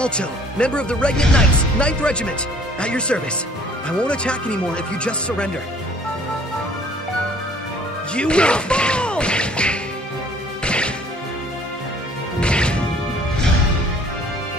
Alto, member of the Regnant Knights, 9th Regiment. At your service. I won't attack anymore if you just surrender. You will fall!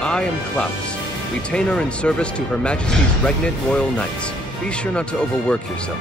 I am Klaus, retainer in service to Her Majesty's Regnant Royal Knights. Be sure not to overwork yourself.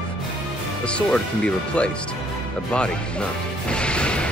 A sword can be replaced, a body cannot.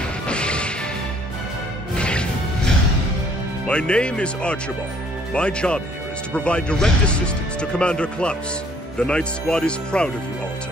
My name is Archibald. My job here is to provide direct assistance to Commander Klaus. The Knight Squad is proud of you, Alto.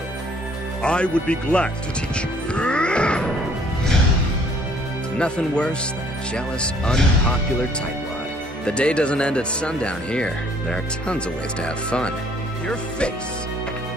I would be glad to teach you. Nothing worse than a jealous, unpopular tightwad. The day doesn't end at sundown here. There are tons of ways to have fun. Your face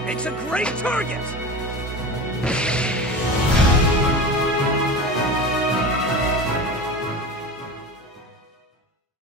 makes a great target!